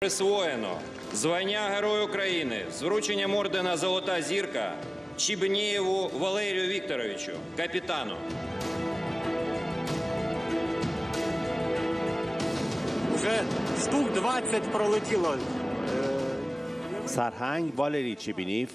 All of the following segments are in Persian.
Присвоєно звання Герой України з врученням ордена Золота зірка Чібнієву Валерію Вікторовичу, капітану. Вже штук 20 пролетіло. سرهنگ والری چیبینیف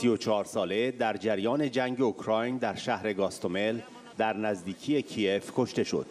34 ساله در جریان جنگ اوکراین در شهر گاستومل در نزدیکی کیف کشته شد.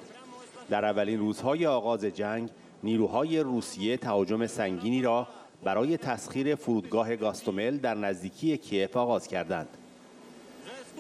در اولین روزهای آغاز جنگ نیروهای روسیه تهاجم سنگینی را برای تسخیر فرودگاه گاستومل در نزدیکی کیف آغاز کردند.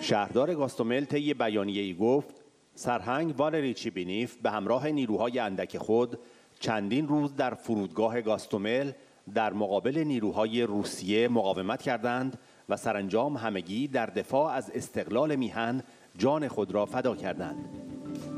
شهردار گاستومل طی بیانیه‌ای گفت سرهنگ والری چیبینیف به همراه نیروهای اندک خود چندین روز در فرودگاه گاستومل در مقابل نیروهای روسیه مقاومت کردند و سرانجام همگی در دفاع از استقلال میهن جان خود را فدا کردند.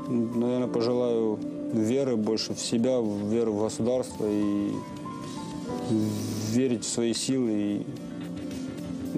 Наверное, пожелаю веры больше в себя, веры в государство и верить в свои силы и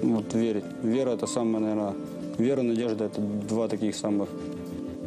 ну, вот верить. Вера это самое, наверное, вера, надежда это два таких самых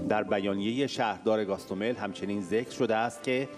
در بیانیه شهردار گاستومل همچنین ذکر شده است که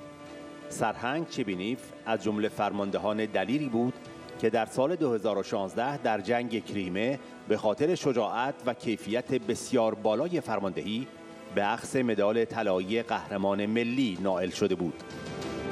سرهنگ چبینیف از جمله فرماندهان دلیری بود که در سال 2016 در جنگ کریمه به خاطر شجاعت و کیفیت بسیار بالای فرماندهی به اخذ مدال طلایی قهرمان ملی نائل شده بود.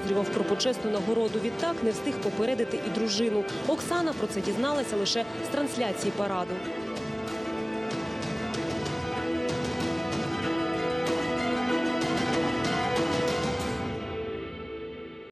Підозрював про почесну нагороду. Відтак не встиг попередити і дружину. Оксана про це дізналася лише з трансляції параду.